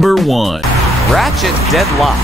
Number 1. Ratchet Deadlock.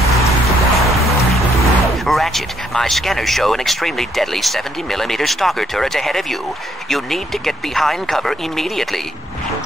Ratchet, my scanners show an extremely deadly 70mm stalker turret ahead of you. You need to get behind cover immediately.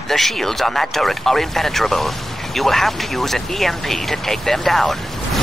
The shields on that turret are impenetrable. You will have to use an EMP to take them down.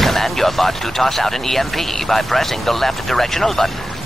Command your bot to toss out an EMP by pressing the left directional button.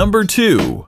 Number 2.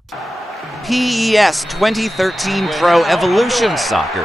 PES 2013 Pro Evolution Soccer.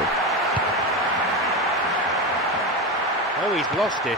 Oh, he's lost it.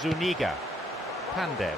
Zuniga. Pandev.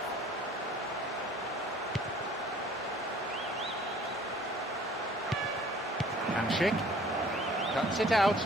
Hamsik. Cuts it out.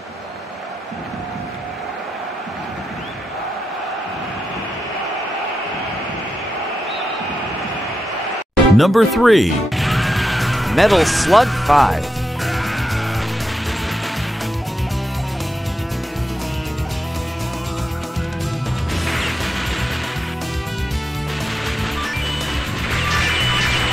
Number 3. Metal Slug 5.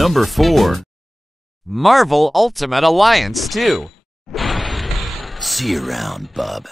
Number 4. Marvel Ultimate Alliance 2. See you around, bub.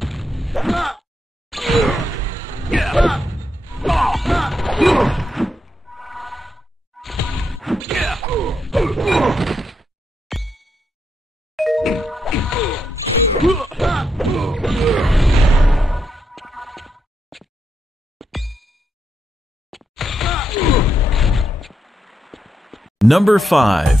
Number 5.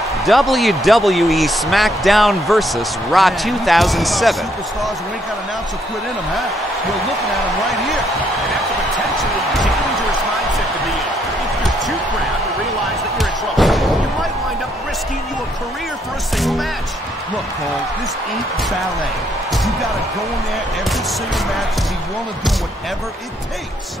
WWE SmackDown vs. Raw 2007. Superstars who ain't got an ounce of quit in them, huh? You're looking at them right here. And that's a potentially dangerous mindset to be in. If you're too proud to realize that you're in trouble, you might wind up risking your career for a single match. Look, Cole, this ain't ballet. You gotta go in there every single match and be willing to do whatever it takes.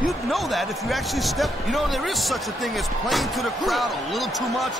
You'd know that if you actually step. You know, there is such a thing as playing to the crowd a little too much.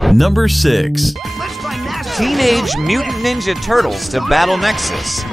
And Number 6. Let's find master. Teenage Mutant Ninja Turtles 2 Battle Nexus.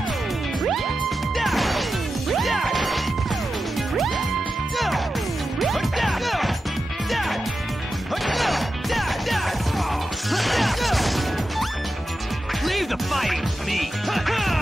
Leave the fighting to me.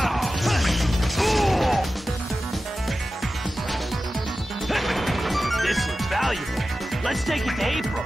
valuable. Let's take it to April.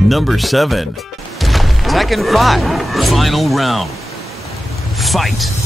Number 7. Tekken 5. Final round. Fight.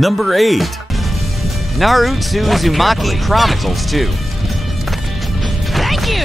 Number 8. Naruto Uzumaki Chronicles 2. Thank you!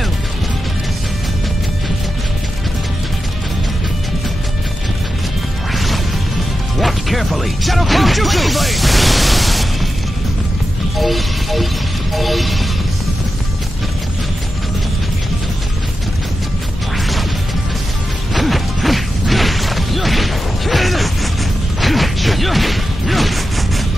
Watch carefully. Shadow Clone Jutsu!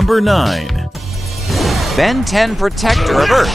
Number 9. Ben 10 Protector of Earth.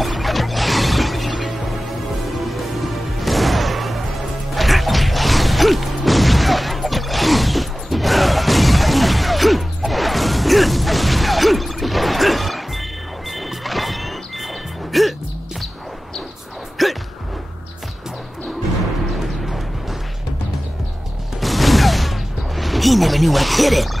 He never knew I hit it.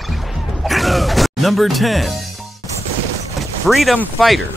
Number 10. Freedom Fighters.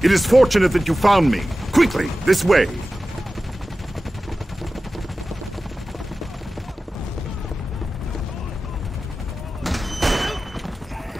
It is fortunate that you found me. Quickly, this way.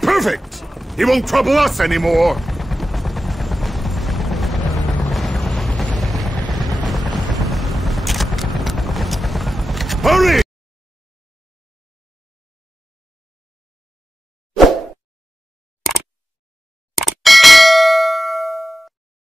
Perfect! He won't trouble us anymore!